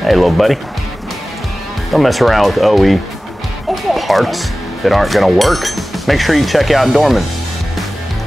Hey, little buddy. Don't mess around with OE parts that aren't gonna work. Make sure you check out Dorman's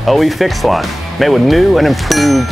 OE Fix Line, made with new and improved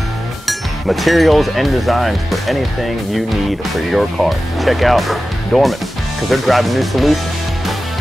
materials and designs for anything you need for your car. Check out Dorman, because they're driving new solutions.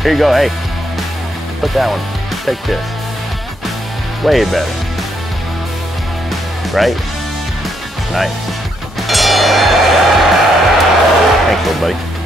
Here you go, hey, put that one, take this. Way better. Right? Nice. buddy.